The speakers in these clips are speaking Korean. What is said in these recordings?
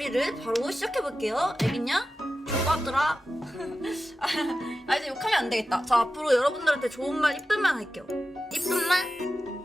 요리를 바로 시작해볼게요. 알겠냐? 좋았더라. 아 이제 욕하면 안 되겠다. 자 앞으로 여러분들한테 좋은 말 이쁜 말 할게요. 이쁜 말,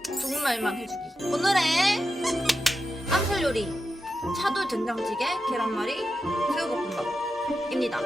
좋은 말만 해주기. 오늘의 암살 요리 차돌 된장찌개, 계란말이, 새우볶음밥입니다.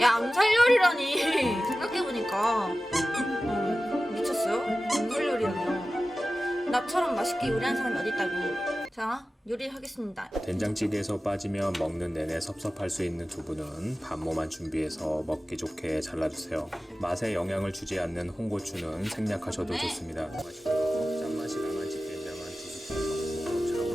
야 암살 요리라니 생각해보니까 어, 미쳤어요? 암살 요리라뇨. 나처럼 맛있게 요리하는 사람이 어디 있다고. 자 요리하겠습니다. 된장찌개에서 빠지면 먹는 내내 섭섭할 수 있는 두부는 반모만 준비해서 먹기 좋게 잘라주세요. 맛에 영향을 주지 않는 홍고추는 생략하셔도 네. 좋습니다.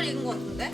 잘 익은 것 같은데?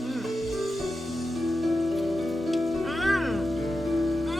음. 음.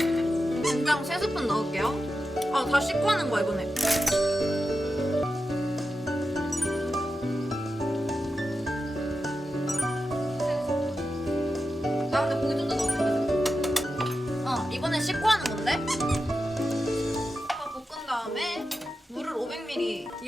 음. 된장 3스푼 넣을게요. 아, 다 씻고 하는 거야, 이번에. 나 근데 고기 좀더 넣었으면 좋겠어. 어, 이번엔 씻고 하는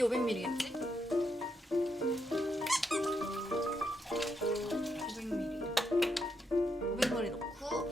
500ml겠지? 500ml. 500ml 넣고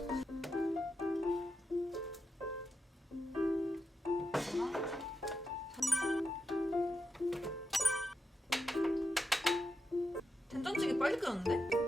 된장찌개 빨리 끓였는데?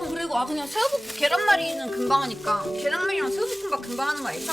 여러분 그리고 아 그냥 새우볶음 계란말이는 금방 하니까 계란말이랑 새우볶음밥 금방 하는 거 알죠?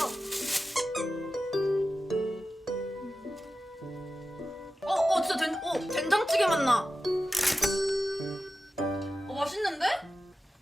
어, 어, 진짜 된, 어, 된장찌개 맛나. 어, 맛있는데?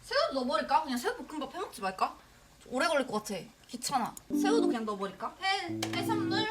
새우도 넣어버릴까? 그냥 새우볶음밥 해먹지 말까? 좀 오래 걸릴 것 같아. 귀찮아. 새우도 그냥 넣어버릴까? 해, 해산물.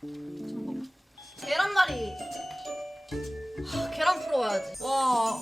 잠깐만. 계란말이. 하, 계란 풀어와야지. 와,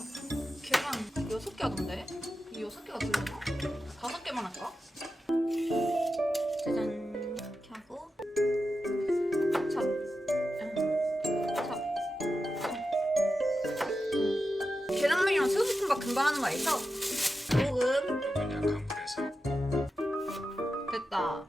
계란 여섯 개 하던데? 금방 하는 거 알죠? 소금 약간 물에서 됐다.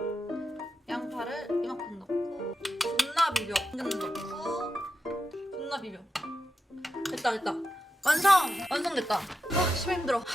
양파를 이만큼 넣고 존나 비벼. 당근 넣고 존나 비벼. 됐다 됐다. 완성! 완성됐다. 아, 심 힘들어. 하,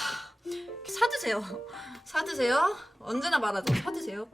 사드세요. 사드세요. 언제나 말하죠. 사드세요.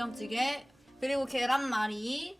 된장찌개 그리고 계란말이.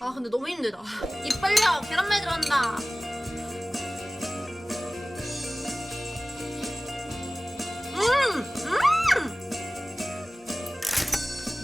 아 근데 너무 힘들다. 입 벌려. 계란말이 들어간다. 음!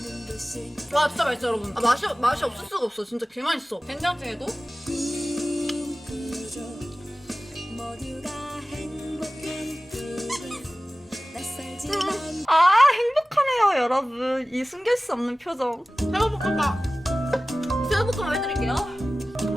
눈부신 와 진짜 맛있어 여러분. 아 맛이 맛이 없을 수가 없어. 진짜 개 맛있어. 된장찌개도 여러분. 이 숨길 수 없는 표정. 새우볶음밥. 새우볶음밥 해드릴게요.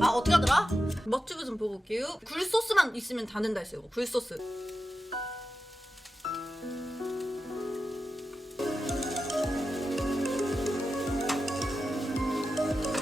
아 어떻게 하더라? 멋지고 좀 보고 올게요. 굴소스만 있으면 다 된다 했어요. 이거. 굴소스.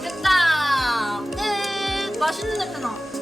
됐다. 끝. 맛있는 냄새 나.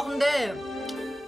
와 근데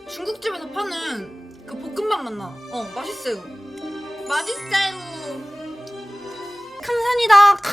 중국집에서 파는 그그 볶음밥 맛나. 어 맛있어요. 맛있어요. 감사합니다.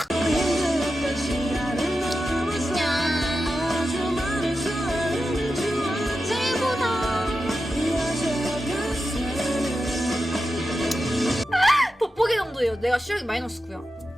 돋보기 정도예요. 내가 시력이 마이너스 9야.